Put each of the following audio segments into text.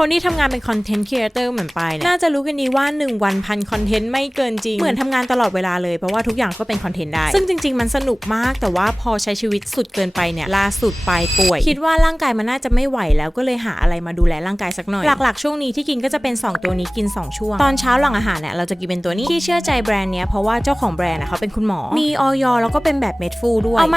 คนที่ทำงานเป็นคอนเทนต์ครีเอเตอร์เหมือนไปายเนี่ยน่าจะรู้กันดีว่า 1 วันพันคอนเทนต์ไม่เกินจริง เหมือนทำงานตลอดเวลาเลย เพราะว่าทุกอย่างก็เป็นคอนเทนต์ได้ ซึ่งจริง ๆ มันสนุกมากแต่ว่าพอใช้ชีวิตสุดเกินไปเนี่ยล่าสุดไปป่วย คิดว่าร่างกายมันน่าจะไม่ไหวแล้วก็เลยหาอะไรมาดูแลร่างกายสักหน่อยหลักๆช่วงนี้ที่กินก็จะเป็น 2 ตัวนี้กิน 2 ช่วง ตอนเช้าหลังอาหารเนี่ยเราจะกินเป็นตัวนี้ที่เชื่อใจแบรนด์เนี้ยเพราะว่าเจ้าของแบรนด์เขาเป็นคุณหมอ มีออยแล้วก็เป็นแบบเม็ดฟูด้วยเอาม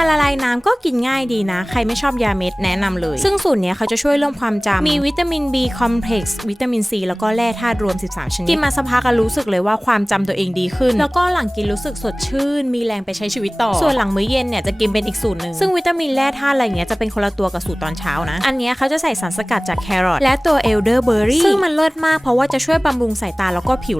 าละลายน้ำก็กินง่ายดีนะ ใครไม่ชอบยาเม็ดแนะนำเลย ซึ่งสูตรเนี้ยเขาจะช่วยเรื่องความจำมีวิตามิน B complex วิตามิน C แล้วก็แร่ธาตุรวม 13 ชนิด กินมาสักพักก็รู้สึกเลยว่าความจำตัวเองดีขึ้น แล้วก็หลังกินรู้สึกสดชื่น มีแรงไปใช้ชีวิตต่อ ส่วนหลังมื้อเย็นเนี่ยจะกินเป็นอีกสูตรหนึ่ง ซึ่งวิตามินแร่ธาตุอะไรเงี้ยจะเป็นคนละตัวกับสูตรตอนเช้านะ อันเนี้ยเขาจะใส่สารสกัดจากแครอทและตัวเอลเดอร์เบอร์รี่ซึ่งมันเลิศมากเพราะว่าจะช่วยบำรุงสายตาแล้วก็ผิว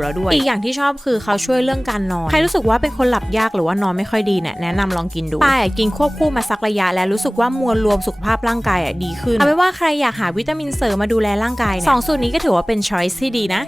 เราด้วย อีกอย่างที่ชอบคือเขาช่วยเรื่องการนอน ใครรู้สึกว่าเป็นคนหลับยากหรือว่านอนไม่ค่อยดีเนี่ยแนะนำลองกินดูป้ายอะกินควบคู่มาสักระยะ และรู้สึกว่ามวลรวมสุขภาพร่างกายอะดีขึ้นเอาเป็นว่าใครอยากหาวิตามินเสริมมาดูแลร่างกายเนี่ยสองสูตรนี้ก็ถือว่าเป็นช้อยส์ที่ดีนะ